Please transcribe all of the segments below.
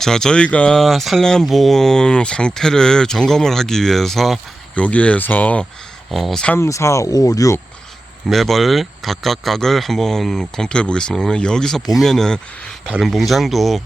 자, 저희가 산란본 상태를 점검을 하기 위해서 여기에서 어, 3, 4, 5, 6 매벌 각각 각을 한번 검토해 보겠습니다. 여기서 보면은 다른 봉장도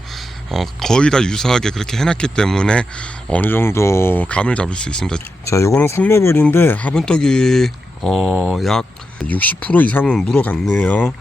어, 거의 다 유사하게 그렇게 해놨기 때문에 어느 정도 감을 잡을 수 있습니다. 자, 요거는 3매벌인데 화분떡이 어, 약 60% 이상은 물어갔네요.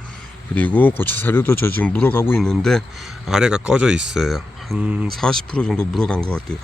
그리고 고체 사료도 저 지금 물어가고 있는데 아래가 꺼져 있어요. 한 40% 정도 물어간 것 같아요.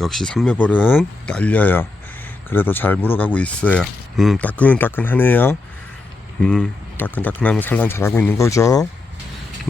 역시 삼매벌은 딸려요. 그래도 잘 물어가고 있어요. 음, 따끈따끈하네요. 음, 따끈따끈하면 산란 잘하고 있는 거죠.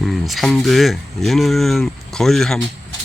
음, 3대 얘는 거의 한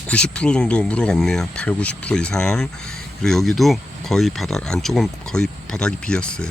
90% 정도 물어갔네요. 8, 90% 이상. 그리고 여기도 거의 바닥 안쪽은 거의 바닥이 비었어요.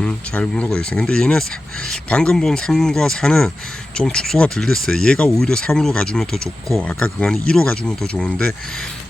음, 잘 물어가 있어요. 근데 얘네 사- 방금 본 3과 4는 좀 축소가 덜 됐어요. 얘가 오히려 3으로 가주면 더 좋고 아까 그거는 2로 가주면 더 좋은데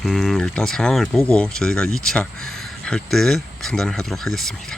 음, 일단 상황을 보고 저희가 2차 할 때 판단을 하도록 하겠습니다.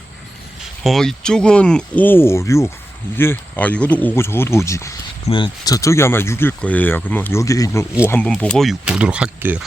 어 이쪽은 5, 6 이게 아 이것도 5고 저것도 5지 그러면 저쪽이 아마 6일 거예요 그러면 여기에 있는 5 한번 보고 6 보도록 할게요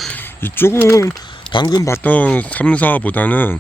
이쪽은 방금 봤던 3, 4보다는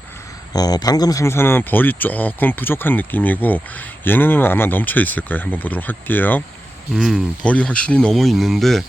어 방금 3, 4는 벌이 조금 부족한 느낌이고 얘네는 아마 넘쳐 있을 거예요. 한번 보도록 할게요. 음 벌이 확실히 넘어 있는데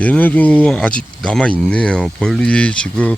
얘네도 아직 남아 있네요. 벌이 지금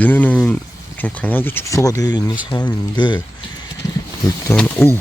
얘네는 좀 강하게 축소가 되어 있는 상황인데 일단 어우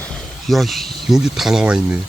야 여기 다 나와 있네.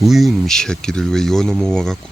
의윤 새끼들 왜 이거 넘어와 갖고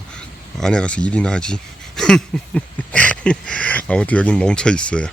안에 가서 일이나 하지? 아무튼 여긴 넘쳐 있어요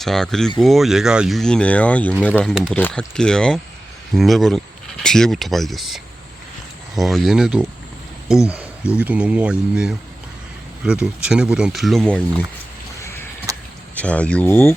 자 그리고 얘가 6이네요. 6매벌 한번 보도록 할게요. 6매벌은 뒤에부터 봐야겠어. 아 얘네도 어우 여기도 넘어와 있네요. 그래도 쟤네보단 덜 넘어와 있네. 자 6.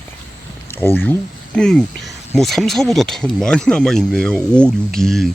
어 6은 뭐 3, 4보다 더 많이 남아 있네요. 5, 6이.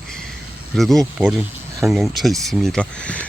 그래도 벌은 한 넘쳐 있습니다.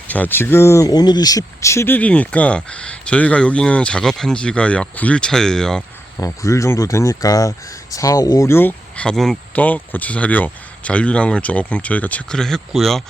자 지금 오늘이 17일이니까 저희가 여기는 작업한 지가 약 9일 차예요 어, 9일 정도 되니까 4, 5, 6 화분떡 고체 사료 잔류량을 조금 저희가 체크를 했고요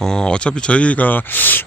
어, 어차피 저희가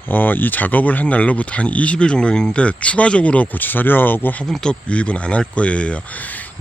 어, 이 작업을 한 날로부터 한 20일 정도 있는데 추가적으로 고체사료하고 화분떡 유입은 안 할 거예요.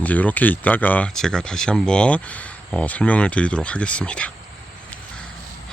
이제 이렇게 있다가 제가 다시 한번 어, 설명을 드리도록 하겠습니다.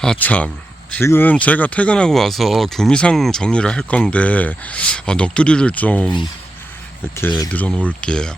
아 참. 지금 제가 퇴근하고 와서 교미상 정리를 할 건데 어, 넋두리를 좀 이렇게 늘어 놓을게요.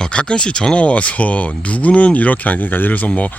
어, 가끔씩 전화 와서 누구는 이렇게 하니까 그러니까 예를 들어서 뭐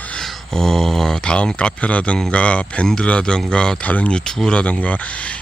어, 다음 카페라든가 밴드라든가 다른 유튜브라든가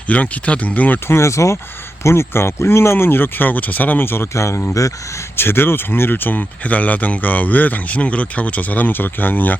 이런 기타 등등을 통해서 보니까 꿀미남은 이렇게 하고 저 사람은 저렇게 하는데 제대로 정리를 좀 해달라든가 왜 당신은 그렇게 하고 저 사람은 저렇게 하느냐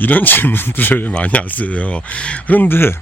이런 질문들을 많이 하세요. 그런데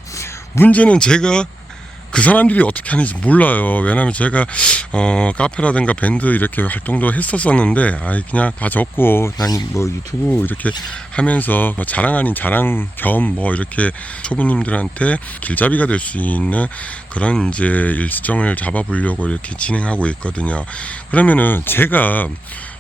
문제는 제가 그 사람들이 어떻게 하는지 몰라요. 왜냐면 제가 어 카페라든가 밴드 이렇게 활동도 했었었는데 아이 그냥 다 적고 난 뭐 유튜브 이렇게 하면서 뭐 자랑 아닌 자랑 겸 뭐 이렇게 초보님들한테 길잡이가 될 수 있는 그런 이제 일정을 잡아보려고 이렇게 진행하고 있거든요. 그러면은 제가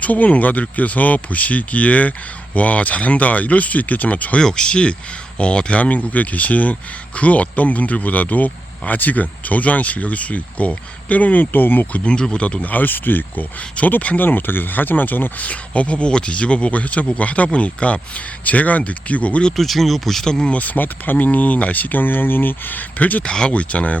초보 농가들께서 보시기에 와 잘한다 이럴 수 있겠지만 저 역시 어 대한민국에 계신 그 어떤 분들보다도 아직은 저조한 실력일 수 있고 때로는 또 뭐 그분들보다도 나을 수도 있고 저도 판단을 못하겠어요 하지만 저는 엎어보고 뒤집어보고 해쳐보고 하다 보니까 제가 느끼고 그리고 또 지금 이거 보시다 보면 뭐 스마트팜이니 날씨 경영이니 별짓 다 하고 있잖아요.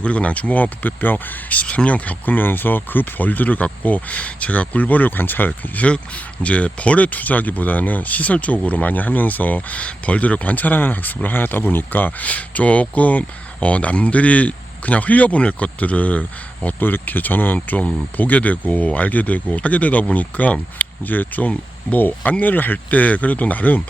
그리고 낭충봉화 부패병 13년 겪으면서 그 벌들을 갖고 제가 꿀벌을 관찰 즉 이제 벌에 투자하기보다는 시설 쪽으로 많이 하면서 벌들을 관찰하는 학습을 하다 보니까 조금 어 남들이 그냥 흘려보낼 것들을 어, 또 이렇게 저는 좀 보게 되고 알게 되고 하게 되다 보니까 이제 좀 뭐 안내를 할 때 그래도 나름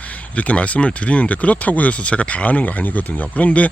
이렇게 말씀을 드리는데 그렇다고 해서 제가 다 아는 거 아니거든요. 그런데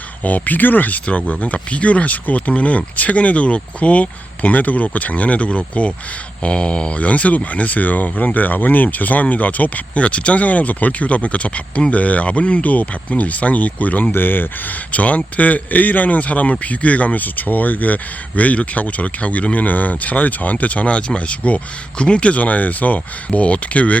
어, 비교를 하시더라고요. 그러니까 비교를 하실 것 같으면은 최근에도 그렇고 봄에도 그렇고 작년에도 그렇고 어, 연세도 많으세요. 그런데 아버님 죄송합니다. 저 바, 그러니까 직장 생활하면서 벌 키우다 보니까 저 바쁜데 아버님도 바쁜 일상이 있고 이런데 저한테 A라는 사람을 비교해 가면서 저에게 왜 이렇게 하고 저렇게 하고 이러면은 차라리 저한테 전화하지 마시고 그분께 전화해서 뭐 어떻게 왜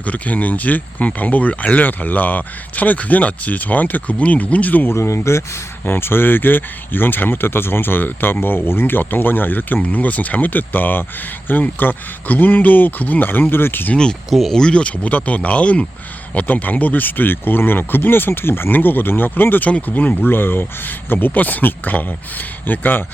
그렇게 했는지 그럼 방법을 알려 달라. 차라리 그게 낫지. 저한테 그분이 누군지도 모르는데 어, 저에게 이건 잘못됐다 저건 저랬다 뭐 옳은 게 어떤 거냐 이렇게 묻는 것은 잘못됐다. 그러니까 그분도 그분 나름대로의 기준이 있고 오히려 저보다 더 나은 어떤 방법일 수도 있고 그러면 그분의 선택이 맞는 거거든요. 그런데 저는 그분을 몰라요. 그러니까 못 봤으니까. 그러니까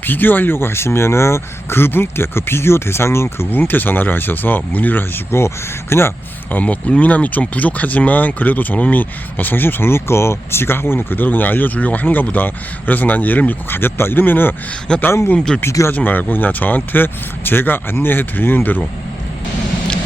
비교하려고 하시면은 그분께 그 비교 대상인 그분께 전화를 하셔서 문의를 하시고 그냥 어, 뭐 꿀미남이 좀 부족하지만 그래도 저놈이 뭐 성심성의껏 지가 하고 있는 그대로 그냥 알려주려고 하는가 보다. 그래서 난 얘를 믿고 가겠다. 이러면은 그냥 다른 분들 비교하지 말고 그냥 저한테 제가 안내해 드리는 대로.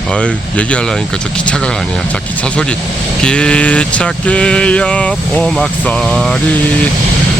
아유 얘기하려니까 저 기차가 가네요. 자 기차 소리. 기차 깨야 오막살이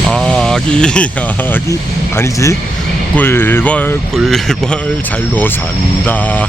아기 아기. 아니지? 꿀벌 꿀벌 잘도 산다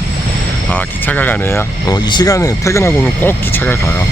아 기차가 가네요. 어, 이 시간에 퇴근하고는 꼭 기차가 가요.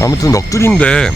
아무튼 넋두리인데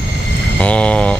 어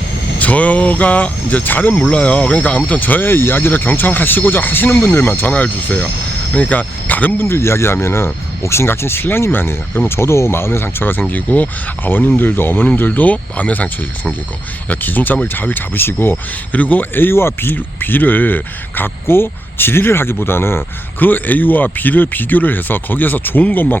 저가 이제 잘은 몰라요. 그러니까 아무튼 저의 이야기를 경청하시고자 하시는 분들만 전화를 주세요. 그러니까 다른 분들 이야기하면은 옥신각신 신랑이만 해요. 그러면 저도 마음의 상처가 생기고 아버님들도 어머님들도 마음의 상처가 생기고 그러니까 기준점을 잘 잡으시고 그리고 A와 B, B를 갖고 질의를 하기보다는 그 A와 B를 비교를 해서 거기에서 좋은 것만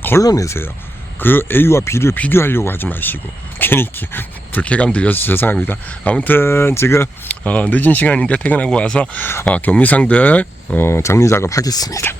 걸러내세요 그 A와 B를 비교하려고 하지 마시고 괜히 기- 불쾌감 들려서 죄송합니다. 아무튼 지금 어, 늦은 시간인데 퇴근하고 와서 어, 교미상들 어, 정리 작업 하겠습니다.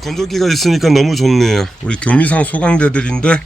건조기가 있으니까 너무 좋네요. 우리 교미상 소강대들인데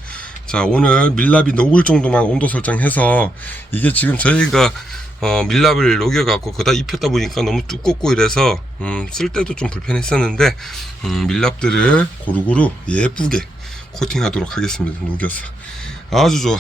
자 오늘 밀랍이 녹을 정도만 온도 설정해서 이게 지금 저희가 어, 밀랍을 녹여갖고 거다 입혔다 보니까 너무 두껍고 이래서 음, 쓸 때도 좀 불편했었는데 음, 밀랍들을 고루고루 예쁘게 코팅하도록 하겠습니다. 녹여서 아주 좋아.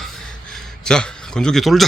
자 건조기 돌자.